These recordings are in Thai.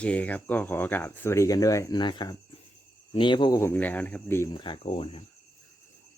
เคครับ ก็ขอกราบสวัสดีกันด้วยนะครับ นี่พวกกับผมอีกแล้วนะครับ ดีมคาโกนครับ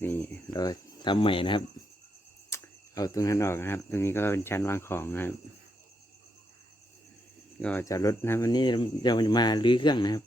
นี่เราทำใหม่นะครับ เอาตรงนั้นออกนะครับ ตรงนี้ก็เป็นชั้นวางของนะครับ ก็จะลดนะครับวันนี้จะมาลื้อเครื่องนะครับ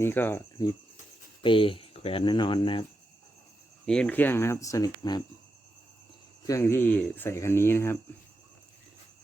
นี่ก็มีเปย์แขวนแน่นอนนะครับ นี่เป็นเครื่องนะครับสนิกนะครับ เครื่องที่ใส่คันนี้นะครับ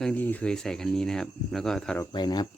เครื่องที่เคยใส่คันนี้นะครับ แล้วก็ถอดออกไปนะครับ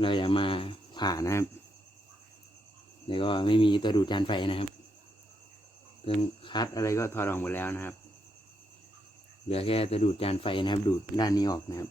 เราอย่ามาผ่านะครับแล้วก็ไม่มีตัวดูดจานไฟนะครับเครื่องคัดอะไรก็ถอดออกหมดแล้วนะครับ เหลือแค่ตัวดูดจานไฟนะครับ ดูดด้านนี้ออกนะครับ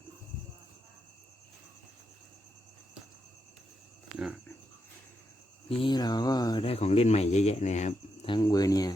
นี่เราก็ได้ของเล่นใหม่เยอะแยะเลยครับ ทั้งเวอร์เนีย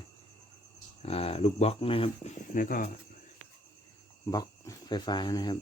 ลูกบล็อกนะครับ แล้วก็ บล็อกไฟฟ้านะครับ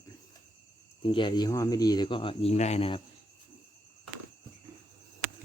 ถึงแกยี่ห้อไม่ดีแต่ก็ยิงได้นะครับ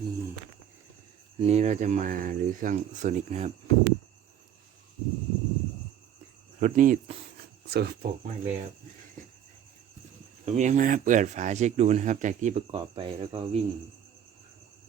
นี่นี้เราจะมาหรือเครื่องโซนิกนะครับ รถนี่โสกปรกมากเลยครับผมยังมาเปิดฝาเช็คดูนะครับ จากที่ประกอบไปแล้วก็วิ่ง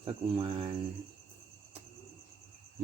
สักประมาณ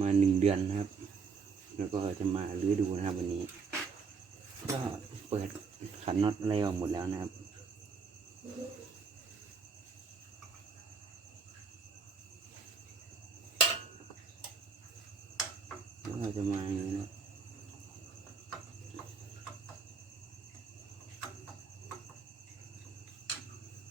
มาหนึ่งเดือนนะครับ แล้วก็จะมาลื้อดูนะครับวันนี้ ก็ เปิดขันน็อตอะไรออกหมดแล้วนะครับ เราจะมาอย่างนี้นะ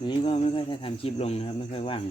ทีนี้ก็ไม่ค่อยได้ทำคลิปลงนะครับ ไม่ค่อยว่าง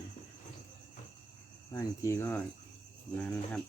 ว่างทีก็งานนะครับ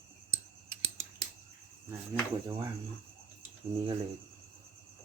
งานไม่กว่าจะว่างเนะทีนี้ก็เลย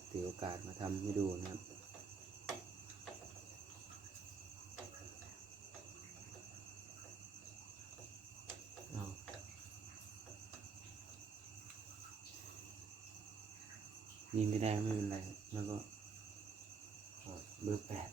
ถือโอกาสมาทำให้ดูนะครับนี่ไม่ได้ไม่เป็นไร แล้วก็ถอดเบอร์แปด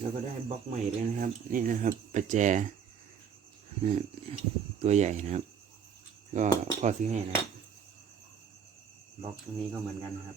แล้วก็ได้บล็อกใหม่เลย นี่นะครับประแจนะตัวใหญ่นะครับ ก็พอซื้อให้นะครับบล็อกตรงนี้ก็เหมือนกันนะครับ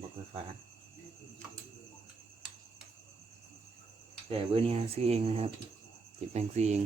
บล็อกไฟฟ้า แต่เบอร์นี้ซื้อเองนะครับเก็บแบงซื้อเอง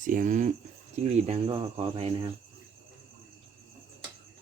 เสียงจิ้งหรีดดังก็ขออภัยนะครับ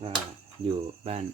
ว่าอยู่บ้าน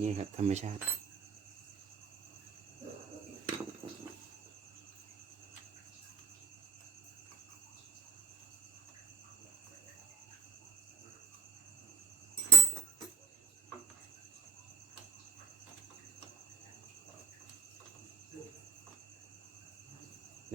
นี่ครับธรรมชาติ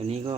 วันนี้ก็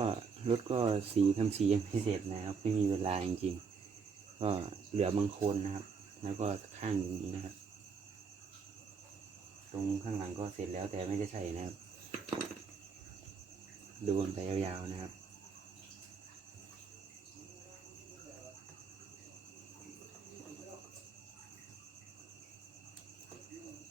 รถก็สีทำสียังไม่เสร็จนะครับ ไม่มีเวลาจริงๆ ก็เหลือบางโคนนะครับ แล้วก็ข้างอย่างนี้นะครับ ตรงข้างหลังก็เสร็จแล้วแต่ไม่ได้ใส่นะครับ ดูนไปยาวๆนะครับ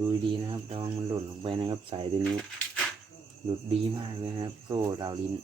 ดูดีนะครับดองมันหล่นลงไปนะครับ สายตัวนี้ หลุดดีมากเลยนะครับ โซ่ดาวลิ้น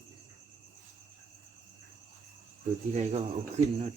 หลุดที่ไรก็เอาขึ้นแล้ว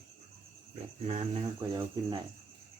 แบบนานนะครับกว่าจะเอาขึ้นได้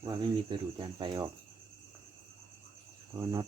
ว่าไม่มีตัวดูดจานไฟออกตัวน็อต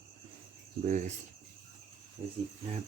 เบอร์สิบเบอร์สิบนะครับ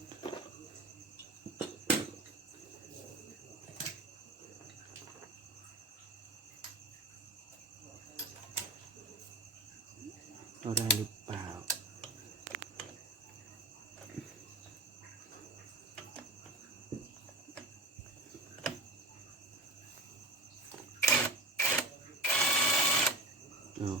No.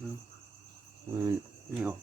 No.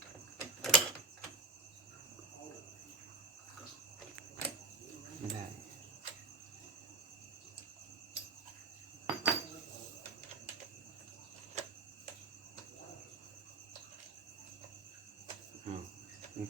And,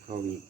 เข้าอีก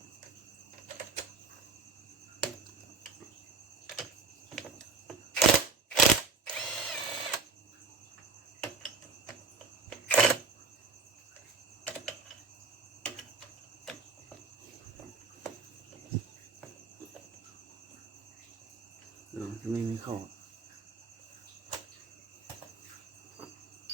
เออทำไมไม่เข้า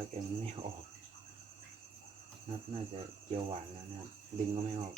แล้วแต่มันไม่ออกนัดน่าจะเกี่ยวหวานแล้วนะครับ ดึงก็ไม่ออก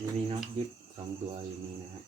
ยังมีน็อตยึดสองตัวอยู่นี่นะครับ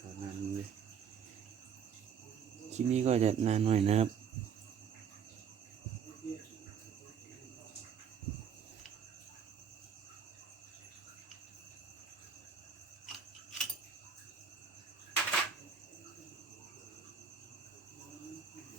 ตอนนั้นคลิปนี้ก็จะนานหน่อยนะครับ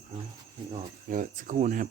เอาไม่ออกเดี๋ยวสักครู่นะครับ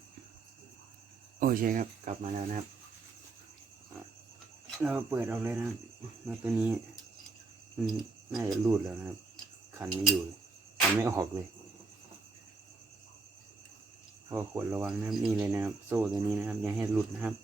โอ้ยใช่ครับ กลับมาแล้วนะครับอะเราเปิดเอาเลยนะครับแล้วตัวนี้ มันน่าจะรูดแล้วนะครับ คันไม่อยู่เลยคันไม่ออกเลยก็ควรระวังนะครับนี่เลยนะครับ โซ่ตัวนี้นะครับอย่าให้หลุดนะครับ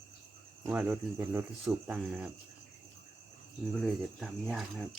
เพราะว่ารถมันเป็นรถสูบ ตั้งนะครับ มันก็เลยจะทำยากนะครับ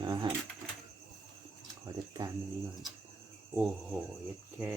นะครับขอจัดการตรงนี้ก่อน โอ้โห เย็ดแค่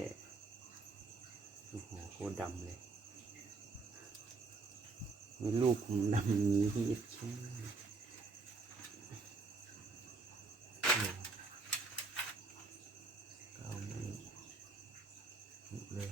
โอ้โห โคตรดำเลย มีลูกผมดำนี้เย็ดแค่โอ้เอาไม่หมดเลย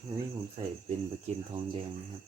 เฮ้ยผมใส่เป็นประเกินทองแดงนะครับ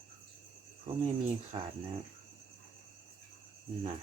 ก็ไม่มีขาดนะหนา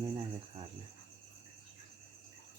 ไม่น่าจะขาดนะ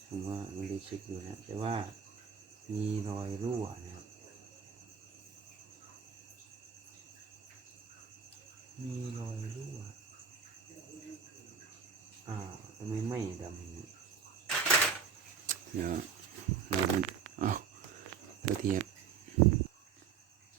ผมว่ามันได้เช็คดูนะแต่ว่ามีรอยรั่วนะครับ มีรอยรั่ว อ่าวทำไมไม่ดำอย่างนี้ เดี๋ยวเรามาเอาตัวเทียบ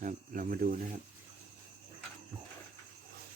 ครับ เรามาดูนะครับ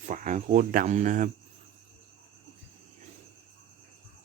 ฝาโคตรดำนะครับ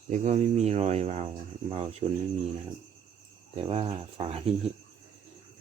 แล้วก็ไม่มีรอยวาล์ววาชนไม่มีนะครับ แต่ว่าฝานี้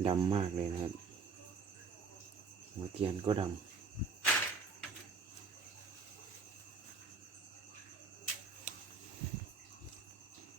ดำมากเลยนะครับ หัวเทียนก็ดำ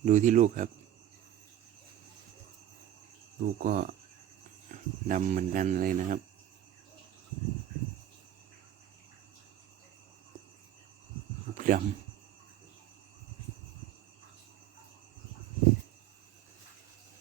ดูที่ลูกครับ ลูกก็ดำเหมือนกันเลยนะครับ ลูกดำ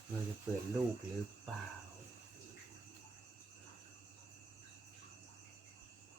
เราจะเปิดลูกหรือเปล่า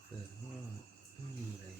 เปิดก็ไม่มีเลย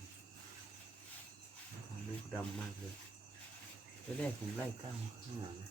ของลูกดำมากเลยตอนแรกผมไล่เก้าห้านะ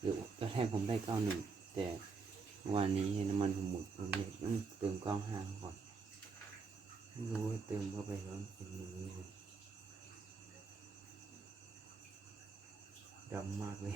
หรือตอนแรกผมได้เก้าหนึ่ง แต่วันนี้น้ำมันผมหมดผมเลยต้องเติมเก้าห้าก่อนไม่รู้ว่าเติมเข้าไปแล้วเป็นย่างนี้เลยดำมากเลย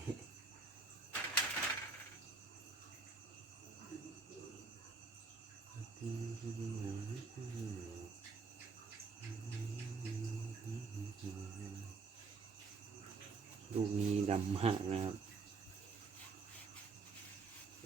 ลูกนี้ดำมากนะครับ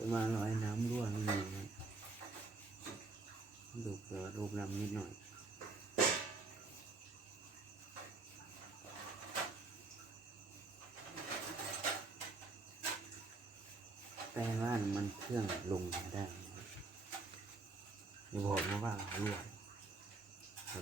ประมาณร้อยน้ำรั่วนิดหน่อยดูเกิดลูกดำนิดหน่อยแปลว่ามันเครื่องลงได้บอย่าบอกนะว่ารั่ว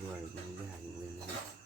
รั่วมันยากอยู่เลยนะ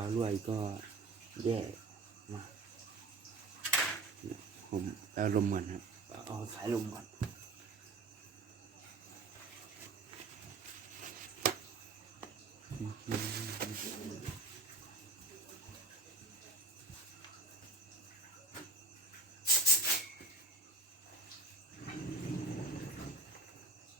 ็รวยก็แย่มากผมอารมณ์เหมือนครับ เอาสายลมก่อน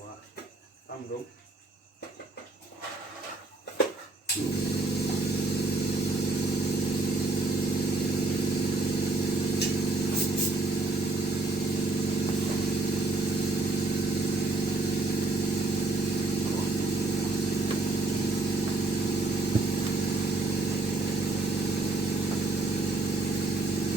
ว่า ตั้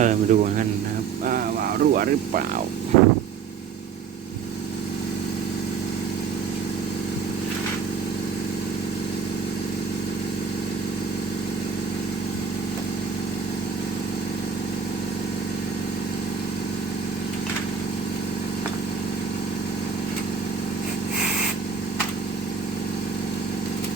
ออมาดูกันนะครับว่าวารั่วหรือเปล่า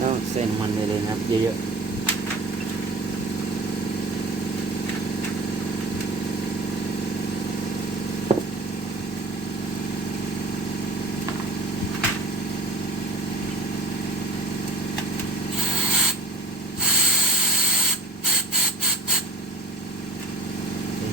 แล้วเส้นมัน เยอะๆ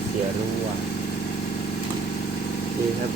เสียรู้ว่าดีครับ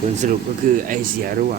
ผลสรุปก็คือไอเสียรั่ว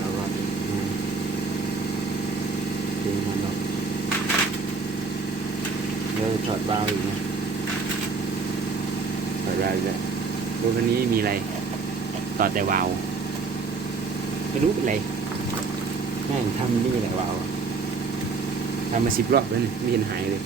ก็อืมดึงมันออกเดี๋ยวถอดบาวอีกนะถอดบาวอีกแล้วรถคันนี้มีอะไร ต่อแต่วาล์วไม่รู้เป็นไรแม่งทำนี่แหละวาล์วทำมาสิบรอบแล้วนี่ไม่เห็นหายเลย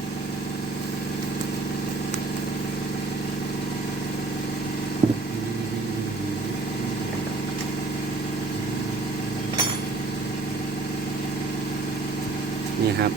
นี่ครับ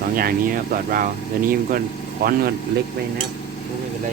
สองอย่างนี้นะครับตอดวาวตัวนี้มันก็ ข้อนวดเล็กไปนะครับไม่เป็นไร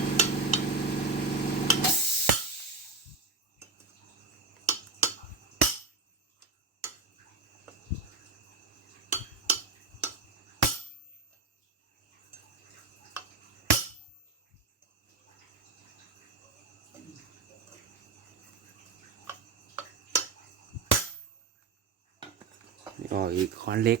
ออกอีกค้อนเล็ก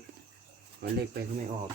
ค้อนเล็กไปก็ไม่ออก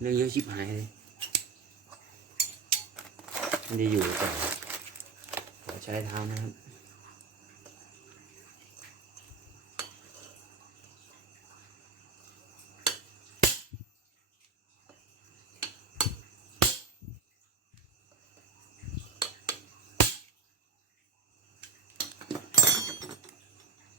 เรื่องเยอะชิบหายเลยมันจะอยู่ต่อขอใช้เท้านะครับ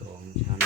สองชั้น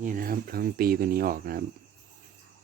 นี่นะครับเราต้งตีตัวนี้ออกนะครับ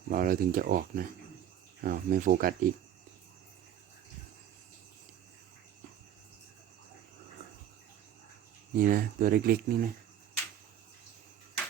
เราเราถึงจะออกนะอ้าวไม่โฟกัสอีก นี่นะ ตัวเล็กๆ นี่นะ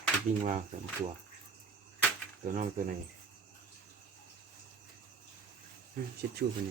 สปริงวาวสองตัว ตัวนอกตัวไหนเช็ดชูไปไหน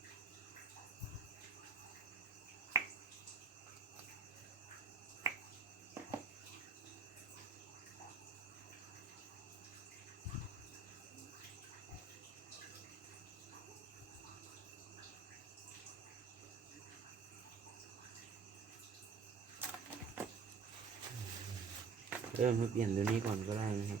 เริ่มมาเปลี่ยนตัวนี้ก่อนก็ได้นะครับ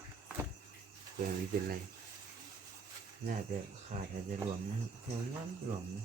เผื่อมันเป็นอะไรน่าจะขาดอาจจะหลวมนะแถวนี้หลวมนะ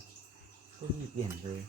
ก็มีเปลี่ยนเลย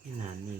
ไม่นานนี่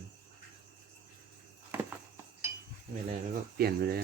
ไม่เป็นไรแล้วก็เปลี่ยนไปเลย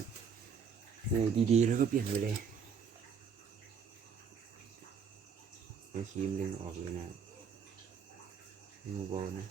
เออดีๆแล้วก็เปลี่ยนไปเลยเอาครีมดึงออกเลยนะมือเบานะ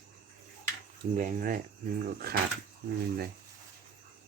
ดึงแรงก็ได้มันก็ขาดไม่เป็นไร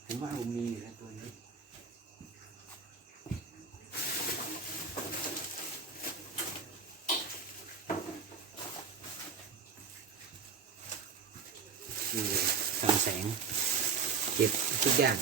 ผมว่าผมมีอยู่แล้วตัวนี้ทำแสง เก็บทุกอย่าง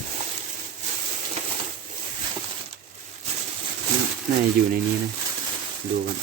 น่าอยู่ในนี้นะ ดูกัน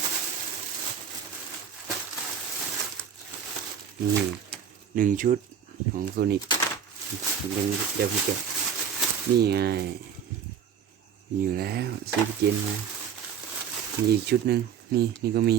นี่หนึ่งชุดของโซนิก เดี๋ยวเดี๋ยวพี่เก็บนี่ไงอยู่แล้วซื้อไปกินมามีอีกชุดหนึ่งนี่นี่ก็มี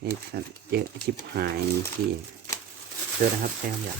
ไอ้สัตว์เยอะชิบหายที่เจอนะครับใช้คำหยาบ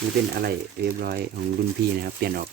นี่เป็นอะไรเรียบร้อยของรุ่นพี่นะครับ เปลี่ยนออก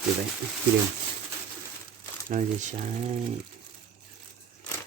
เดี๋ยวไปที่เดิมเราจะใช้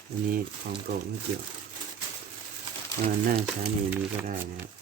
อันนี้ของเก่าไม่เกี่ยวเออน่าใช้ในนี้ก็ได้นะครับ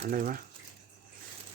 อะไรวะ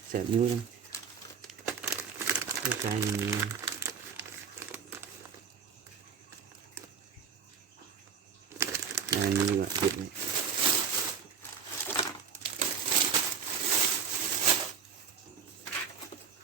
แสบนิ้วจังไม่ใช้ในนี้อันนี้กว่าเก็บไว้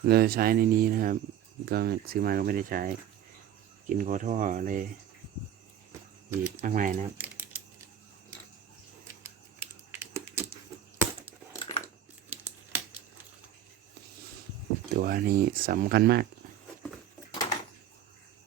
เลยใช้ในนี้นะครับ ก็ซื้อมาก็ไม่ได้ใช้ กินคอท่ออะไรอีกมากมายนะครับ ตัวนี้สำคัญมาก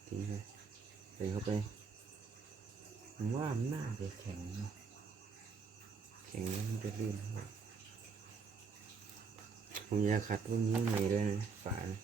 ทิ้งไปใส่เข้าไปผมว่ามันน่าจะแข็งแข็งแล้วมันจะลื่นผมอยากขัดพวกนี้ใหม่ด้วยนะฝานะ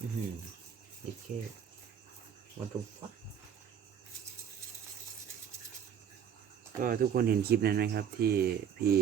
อือหือโอเค วันตุฟักก็ทุกคนเห็นคลิปนั้นไหมครับ ที่พี่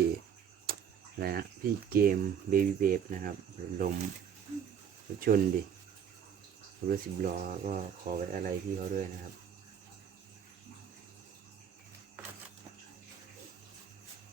อะไรนะพี่เกมเบบี้เบฟนะครับล้มรถชนดิรถสิบล้อก็ขอไว้อะไรพี่เขาด้วยนะครับ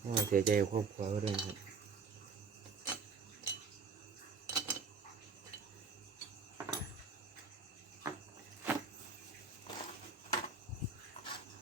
ก็เสียใจกับครอบครัวเขาด้วยครับ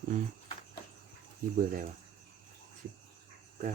อืม นี่เบอร์อะไรวะสิบเก้า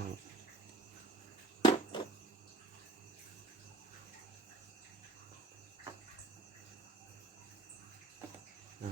เอา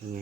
นี่ไง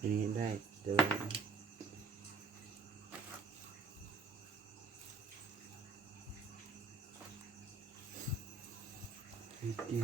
อันนี้ได้เดี๋ยว อ้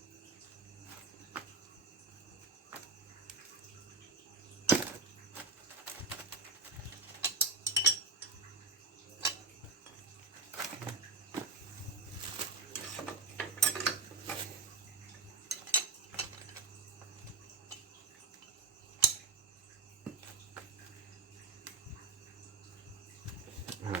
าว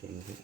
เสียงที่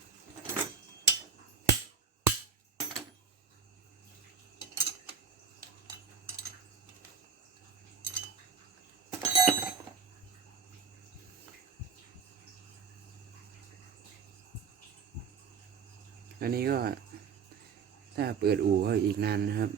อันนี้ก็ถ้าเปิดอู่ก็อีกนานนะครับ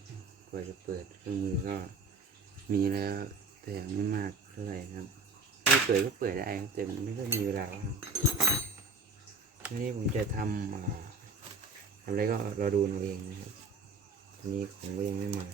กว่าจะเปิดเครื่องมือก็มีแล้วแต่ยังไม่มากเท่าไหร่นะครับถ้าเปิดก็เปิดได้ครับแต่มันไม่ค่อยมีเวลาว่างอันนี้ผมจะทำอ่าทำอะไรก็เราดูเอาเองนะครับอันนี้ของก็ยังไม่มา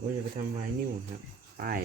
ว่าจะไปทำไวนิวครับป้าย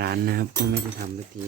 ร้านนะครับ ก็ไม่ได้ทำสักที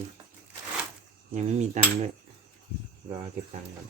ยังไม่มีตังค์ด้วยรอเก็บตังค์ก่อน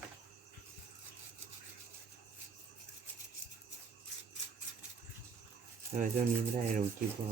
เออช่วงนี้ไม่ได้ลงคลิปก็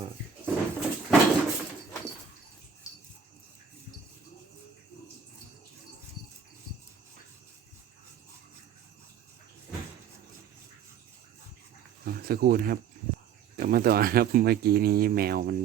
สักครู่นะครับกลับมาต่อครับเมื่อกี้นี้แมวมัน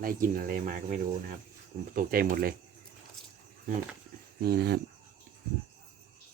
ได้กินอะไรมาก็ไม่รู้นะครับ ผมตกใจหมดเลยนี่นะครับ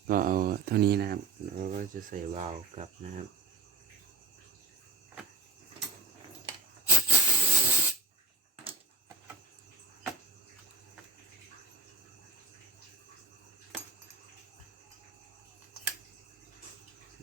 ก็เอาเท่านี้นะครับ แล้วก็จะใส่วาล์วกลับนะครับ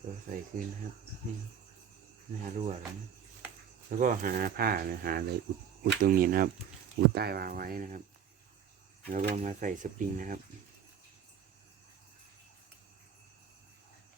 เราใส่คืนนะครับนี่หน้ารั่วแล้วนะแล้วก็หา ผ้าเลยหาอะไรอุดอุดตรงนี้นะครับ อุดใต้วาวไว้นะครับ แล้วก็มาใส่สปริงนะครับ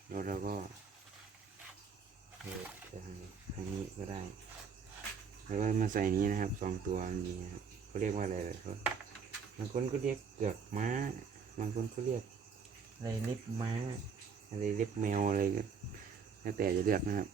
แล้วเราก็เออทางทางนี้ก็ได้ แล้วก็มาใส่นี้นะครับสองตัวนี้นะครับเขาเรียกว่าอะไรเลยเขาบางคนก็เรียกเกือกม้า บางคนก็เรียกอะไรเล็บม้า อะไรเล็บแมวอะไรก็แล้วแต่จะเลือกนะครับ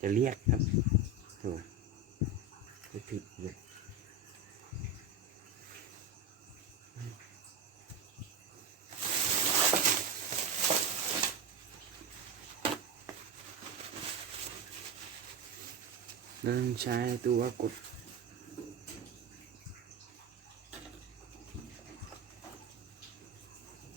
จะเรียกครับโอ้ จะผิดเลยเริ่มใช้ตัวกด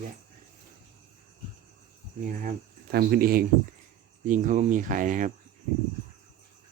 แยะนี่นะครับทำขึ้นเองจริงเขาก็มีขายนะครับ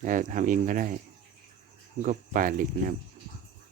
แต่ทำเองก็ได้ มันก็ปาดเหล็กนะครับ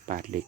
ปาดเหล็ก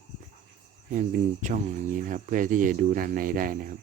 ให้มันเป็นช่องอย่างนี้นะครับ เพื่อที่จะดูด้านในได้นะครับ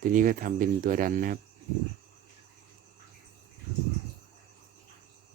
ตัวนี้ก็ทำเป็นตัวดันนะครับ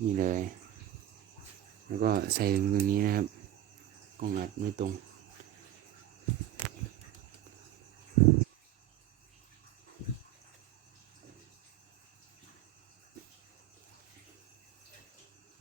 นี่เลย แล้วก็ใส่ตรงนี้นะครับกล้องอัดไม่ตรง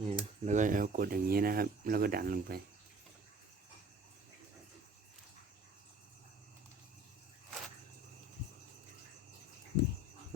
นี่แล้วก็เอากดอย่างนี้นะครับ แล้วก็ดันลงไป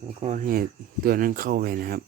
แล้วก็ให้ตัวนั้นเข้าไปนะครับ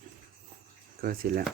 ก็เสร็จแล้ว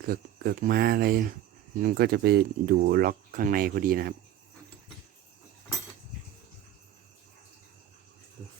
เกือกเกือกมาอะไรมันก็จะไปอยู่ล็อกข้างในพอดีนะครับ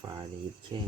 ฝาเลยแค่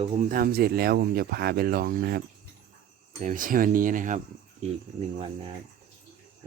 ดี๋ยวผมทำเสร็จแล้วผมจะพาไปลองนะครับ แต่ไม่ใช่วันนี้นะครับ อีกหนึ่งวันนะครับ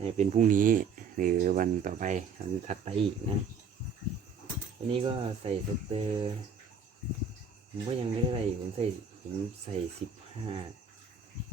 จะเป็นพรุ่งนี้หรือวันต่อไปวันถัดไปอีกนะอันนี้ก็ใส่สเตอร์ผมก็ยังไม่ได้ใส่ผมใส่ผมใส่สิบห้า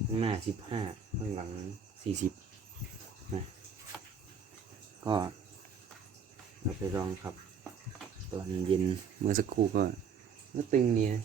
ข้างหน้าสิบห้าข้างหลังสี่สิบนะก็เราไปลองขับ ตอนเย็นเมื่อสักครู่ก็ก็ตึงดีนะ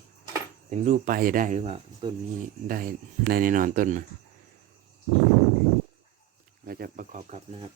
เป็นรูปปลายจะได้หรือเปล่า ต้นนี้ได้ได้แน่นอนต้นนะเราจะประกอบกับนะครับ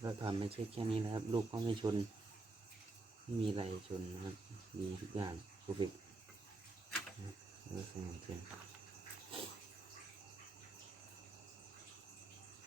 เราทำไม่ใช่แค่นี้นะครับ ลูกก็ไม่ชน ไม่มีอะไรชนนะครับ มีทุกอย่างโปรเฟกเราใส่หัวเทียน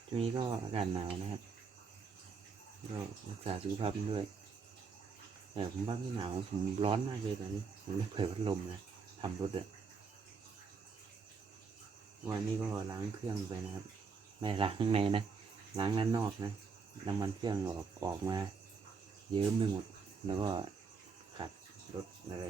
ช่วงนี้ก็อากาศหนาวนะครับ ก็รักษาสุขภาพด้วย แต่ผมว่าไม่หนาวผมร้อนมากเลยตอนนี้ผมได้เปิดพัดลมนะทำรถอะวันนี้ก็ล้างเครื่องไปนะครับไม่ล้างในนะล้างด้านนอกนะน้ำมันเครื่องออกออกมา เยิ้มไปหมด แล้วก็ขัดรถอะไร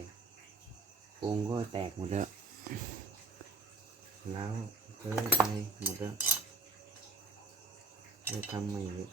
โครงก็แตกหมดแล้วแล้วเฮ้ยอะไรหมดแล้วจะทำใหม่อยู่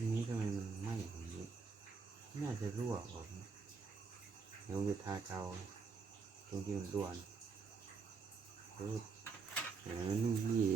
อันนี้ทำไมมันไหม้อย่างนี้ น่าจะรั่วออกนะเดี๋ยวจะทา เกาตรงที่มันรั่วนรูดเออนู่นนี่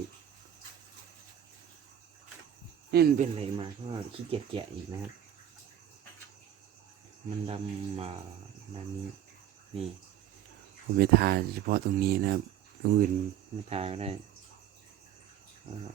นี่มันเป็นอะไรมาก็ขี้เกียจแกะอีกนะครับ มันดำมาด้านนี้นี่ ผมจะทาเฉพาะตรงนี้นะครับ ตรงอื่นไม่ทาก็ได้เอ่อ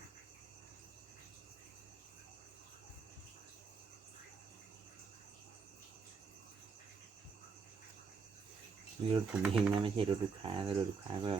นี่รถผมเองนะไม่ใช่รถลูกค้าแล้วรถลูกค้าก็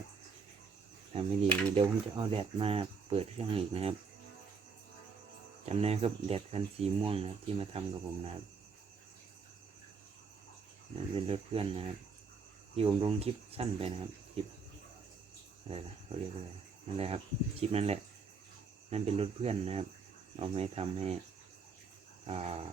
ทำไม่ดีเดี๋ยวผมจะเอาแดดมาเปิดเครื่องอีกนะครับจำได้ครับแดดคันสีม่วงนะที่มาทำกับผมนะครับนั่นเป็นรถเพื่อนนะครับที่ผมลงคลิปสั้นไปนะครับคลิปอะไรนะเขาเรียกอะไรนั่นแหละครับคลิปนั้นแหละ นั่นเป็นรถเพื่อนนะครับ เอาไว้ทำให้อ่า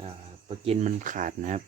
อ่าประกินมันขาดนะครับ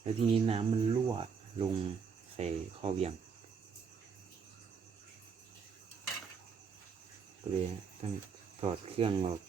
แล้วทีนี้น้ำมันรั่ว ลงใส่ข้อเบี่ยงเลยต้องถอดเครื่องออก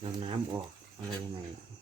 แล้วน้ำออกอะไรใหม่อั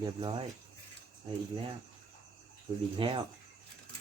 เรียบร้อยอะไรอีกแล้วหลุดอีกแล้ว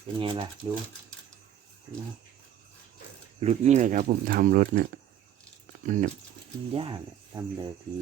เป็นไงล่ะ ดูนะหลุดนี่เลยครับ ผมทำรถเนี่ย มันแบบมันยากอะทำแต่ละที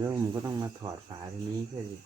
แล้วผมก็ต้องมาถอดฝาตัวนี้เพื่อจะ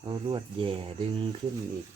เอาลวดแย่ดึงขึ้นอีก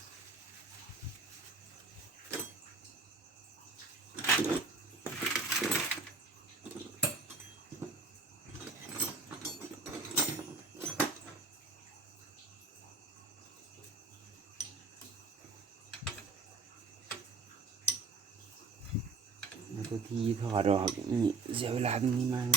แล้วก็ทีถอดออกนี่เสียเวลาตรงนี้มาก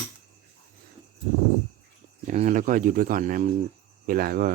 อย่างนั้นแล้วก็หยุดไว้ก่อนนะมันเวลาก็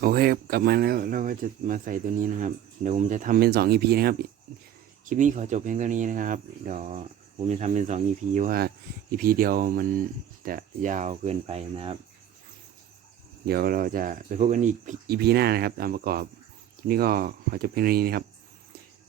โอเคกลับมาแล้วเราก็จะมาใส่ตัวนี้นะครับ เดี๋ยวผมจะทำเป็นสอง EP นะครับ คลิปนี้ขอจบเพียงเท่านี้นะครับ เดี๋ยวผมจะทำเป็นสอง EP ว่า EP เดียวมันจะยาวเกินไปนะครับ เดี๋ยวเราจะไปพบกันอีก EP หน้านะครับ ตามประกอบคลิปนี้ก็ขอจบเพียงเท่านี้นะครับ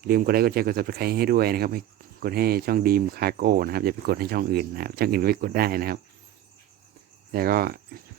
ลืมกดไลค์กดแชร์กดซับสไครต์ให้ด้วยนะครับให้กดให้ช่องดีมคาโก้นะครับอย่าไปกดให้ช่องอื่นนะครับช่องอื่นไม่กดได้นะครับ แต่ก็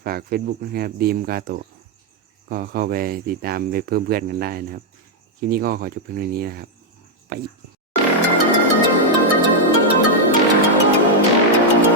ฝาก Facebook นะครับดีมกาโตก็เข้าไปติดตามไปเพิ่มเพื่อนกันได้นะครับ คลิปนี้ก็ขอจบเพียงเท่านี้นะครับ ไป